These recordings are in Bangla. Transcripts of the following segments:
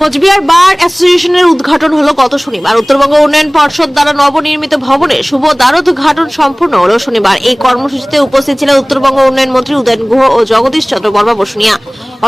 কোচবিহার বার অ্যাসোসিয়েশনের উদ্ঘাটন হলো গত শনিবার। উত্তরবঙ্গ উন্নয়ন পর্ষদ দ্বারা নবনির্মিত ভবনে শুভ দ্বারোদ্ঘাটন সম্পূর্ণ হলো শনিবার। এই কর্মসূচিতে উপস্থিত ছিলেন উত্তরবঙ্গ উন্নয়ন মন্ত্রী উদয়ন গুহ ও জগদীশ চন্দ্র বর্মা বসুনিয়া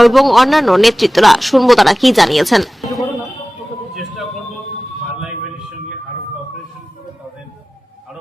এবং অন্যান্য নেতৃত্বরা। শুনব তারা কি জানিয়েছেন। আর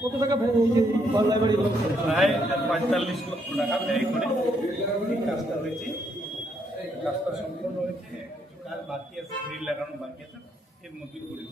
কত টাকা এই যে বার লাইব্রেরি? প্রায় পঁয়তাল্লিশ লক্ষ টাকা ব্যয় করে এই কাজটা হয়েছে। কাজটা সম্পূর্ণ হয়েছে। কিছু কাজ বাকি আছে গ্রিল লাগানো বাকি আছে এর মধ্যে করে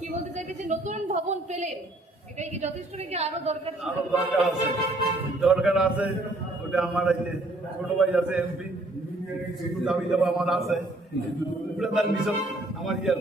কি বলতে চাইছে নতুন ভবন পেলেন এটাই কি যথেষ্ট নাকি আরও দরকার আরও দরকার আছে। দরকার আছে ওটা আমার যে ছোট ভাই আছে এমপি। দাবি দেওয়া আমার আছে। উপরে তার নিচে আমার ইয়ার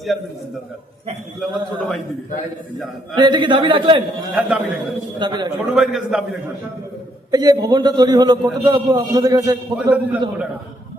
চেয়ারম্যান দরকার। এগুলো আমার ছোট ভাই দিবে। এটা কি দাবি রাখলেন? হ্যাঁ দাবি দাবি রাখলেন। ছোট ভাইয়ের কাছে দাবি রাখবেন এই যে ভবনটা তৈরি হলো কতটা আপনাদের কাছে কতটা উপকৃত হলো? হুম?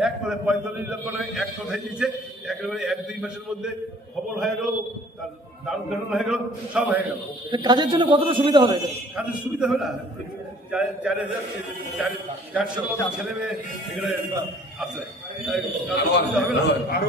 এক করে পঁয়তাল্লিশ লক্ষ টাকা এক কথায় দিচ্ছে একেবারে এক দুই মাসের মধ্যে খবর হয়ে গেল তার দারুণ উদ্ঘাটন হয়ে গেল সব হয়ে গেল কাজের জন্য কতটা সুবিধা হবে কাজের সুবিধা হবে না চার- চার হাজার চারশো ছেলে মেয়ে এখানে আছে? আরও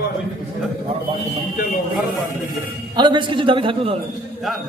আরও বেশ কিছু দাবি থাকবে তাহলে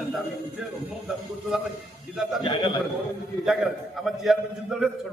দাবি করতে হবে। যেটা দাবি জায়গা, আমার চেয়ারম্যান চিন্তা করে ছোট